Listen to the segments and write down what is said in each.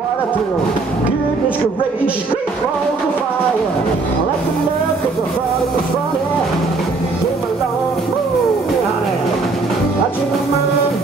What a thrill, goodness gracious, great balls of fire. I like the look of the fire of the fire. Came along, me honey. I change my mind,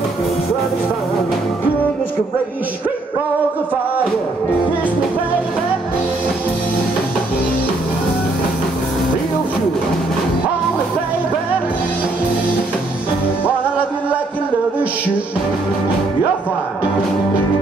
sun is fine. Goodness gracious, great balls of fire. Kiss me, baby. Real good, hold me, baby. Wanna love you like you love this shit. You're fine,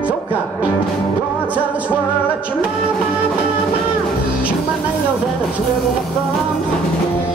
so kind. Gonna tell this world that mine, mine, mine. Chew my nails and a twiddle my thumbs.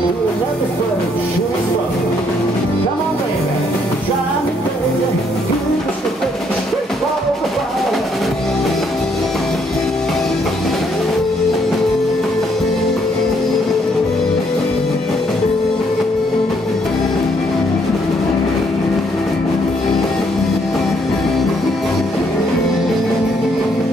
You'll never play, sure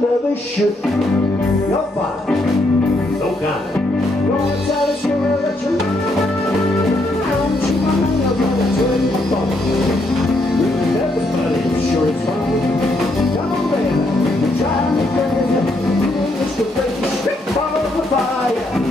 you you a should. You're fine. So kind. Gonna tell us you're that you're mine. Chew my nails and I twirl my thumbs. You'll sure it's fun. Come on, baby. You drive me crazy. You just a break straight ball of fire.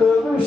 You're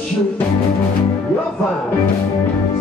fine,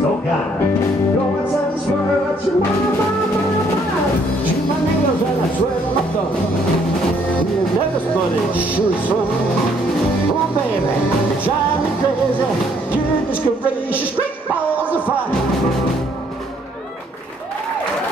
so kind. Go and world that you want my, my. Chew my nails and I swear on my thumb. You never spotted, sure as fun. Oh, baby, drive me crazy. Goodness gracious, great